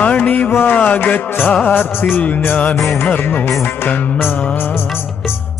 അണിവാകച്ചാർത്തിൽ ഞാൻ ഉണർന്നു കണ്ണ.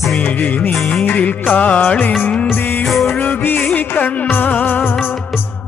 മിഴിനീരിൽ കാളിന്തി ഒഴുകി കണ്ണ.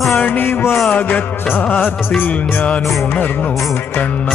അണിവാകച്ചാർത്തിൽ ഞാൻ ഉണർന്നു കണ്ണ.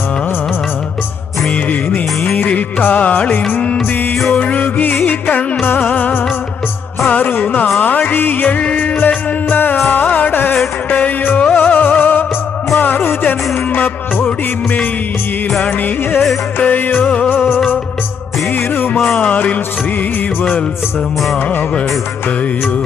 തിരുമാറിൽ ശ്രീവത്സമാവട്ടയോ.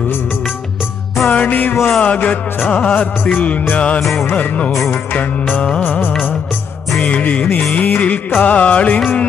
അണിവാകച്ചാർത്തിൽ ഞാൻ ഉണർന്നു കണ്ണ. മിഴിനീരിൽ കാളിന്തി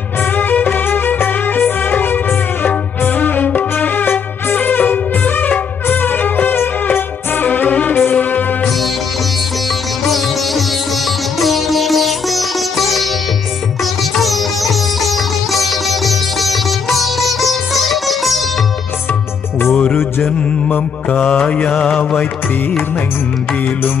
ഒരു ജന്മം കായാവായി തീർന്നെങ്കിലും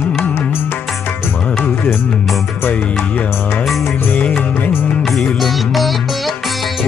മറുജന്മം പയ്യായി മേഞ്ഞെങ്കിലും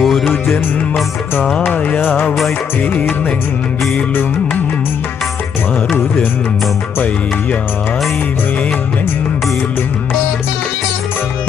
ഒരു ജന്മം കായാവായി തീർന്നെങ്കിലും മറുജന്മം പയ്യായി മേഞ്ഞെങ്കിലും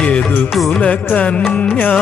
യദുകുല കന്യാ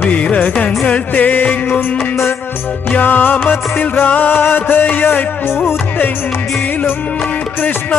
വിരഹങ്ങൾ തേങ്ങുന്ന യാമത്തിൽ രാധയായി പൂത്തെങ്കിലും കൃഷ്ണ.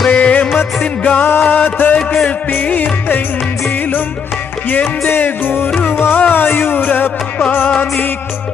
പ്രേമത്തിൻ ഗാഥകൾ തീർത്തെങ്കിലും എന്റെ ഗുരുവായൂരപ്പ നീ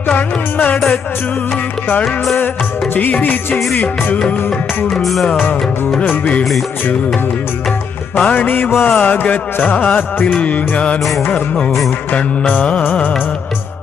കണ്ണടച്ചു കള്ള ചിരി ചിരിച്ചു പുല്ലാങ്കുഴൽ വിളിച്ചു. അണിവാകച്ചാത്തിൽ ഞാൻ ഉണർന്നു കണ്ണ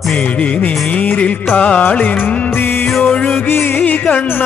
മിഴിനീരിൽ കാളിന്തി ഒഴുകി കണ്ണ.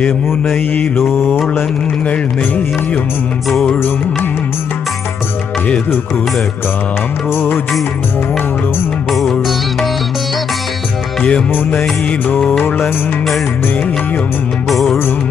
യമുനയിലോളങ്ങൾ നെയ്യുമ്പോഴും യദുകുല കാമ്പോജി മൂളുമ്പോഴും യമുനയിലോളങ്ങൾ നെയ്യുമ്പോഴും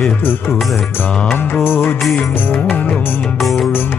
യദുകുല കാമ്പോജി മൂളുമ്പോഴും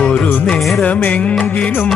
ഒരു നേരമെങ്കിലും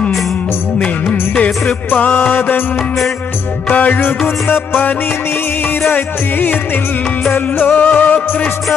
നിന്റെ തൃപ്പാദങ്ങൾ കഴുകുന്ന പനി നീരായി തീർന്നില്ലല്ലോ കൃഷ്ണ.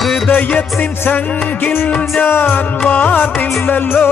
ഹൃദയത്തിൻ സംഖിൽ ഞാൻ വാർന്നില്ലല്ലോ.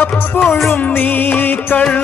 അപ്പോഴും നീ കള്ള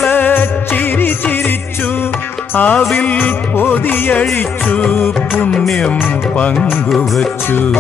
അവിൽ പൊതിയഴിച്ചു പുണ്യം പങ്കുവച്ചു.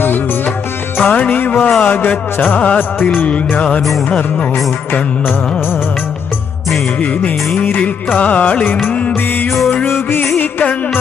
അണിവാകച്ചാത്തിൽ ഞാൻ ഉണർന്നു കണ്ണ. മിഴിനീരിൽ കാളിന്തിയൊഴുകി കണ്ണ.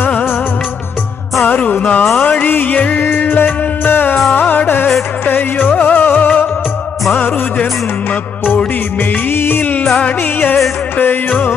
അറുനാഴിയെള്ളെണ്ണ ആടട്ടയോ? മറുജന്മ പൊടിമെയിൽ അണിയട്ടയോ?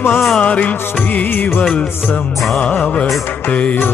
തിരുമാറിൽ ശ്രീവത്സമാവട്ടെയോ.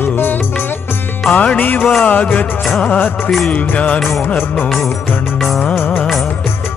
അണിവാകച്ചാത്തിൽ ഞാൻ ഉണർന്നു കണ്ണ.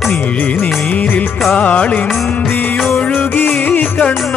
നീഴിനീരിൽ കാളിന്തി ഒഴുകി കണ്ണ.